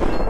You